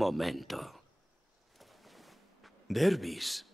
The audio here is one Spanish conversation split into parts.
momento. Dervis.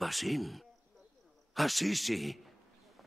Basim. Así sí.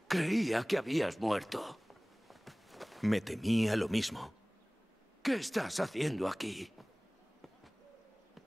Creía que habías muerto. Me temía lo mismo. ¿Qué estás haciendo aquí?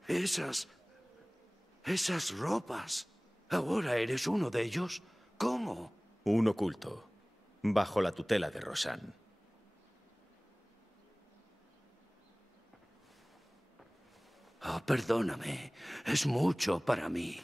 Esas... Esas ropas. ¿Ahora eres uno de ellos? ¿Cómo? Un oculto, bajo la tutela de Rosan. Oh, perdóname. Es mucho para mí.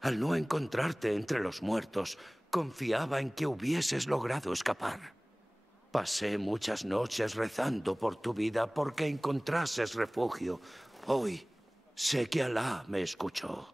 Al no encontrarte entre los muertos, confiaba en que hubieses logrado escapar. Pasé muchas noches rezando por tu vida porque encontrases refugio. Hoy sé que Alá me escuchó.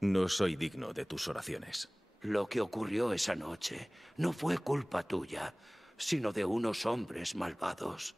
No soy digno de tus oraciones. Lo que ocurrió esa noche no fue culpa tuya, sino de unos hombres malvados.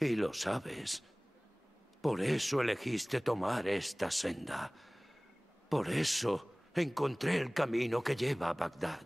Y lo sabes. Por eso elegiste tomar esta senda. Por eso encontré el camino que lleva a Bagdad.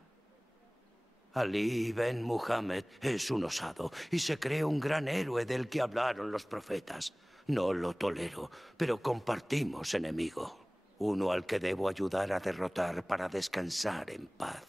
Ali Ben Muhammad es un osado y se cree un gran héroe del que hablaron los profetas. No lo tolero, pero compartimos enemigo. Uno al que debo ayudar a derrotar para descansar en paz.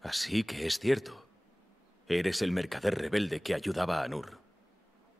Así que es cierto. Eres el mercader rebelde que ayudaba a Nur.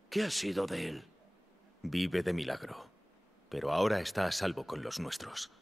¿Qué ha sido de él? Vive de milagro, pero ahora está a salvo con los nuestros.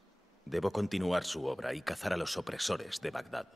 Debo continuar su obra y cazar a los opresores de Bagdad.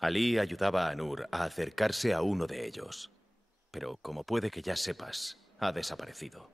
Ali ayudaba a Nur a acercarse a uno de ellos, pero como puede que ya sepas, ha desaparecido.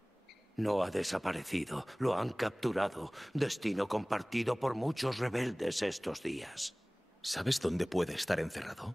No ha desaparecido, lo han capturado, destino compartido por muchos rebeldes estos días. ¿Sabes dónde puede estar encerrado?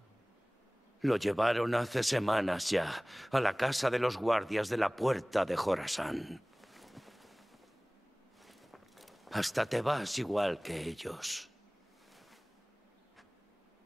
Lo llevaron hace semanas ya, a la casa de los guardias de la puerta de Jorasan. Hasta te vas igual que ellos.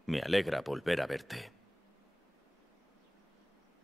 Me alegra volver a verte.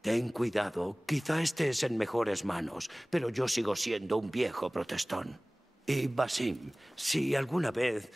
Ten cuidado, quizá estés en mejores manos, pero yo sigo siendo un viejo protestón. Y Basim, si alguna vez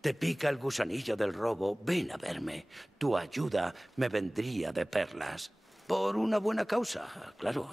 te pica el gusanillo del robo, ven a verme. Tu ayuda me vendría de perlas. Por una buena causa, claro.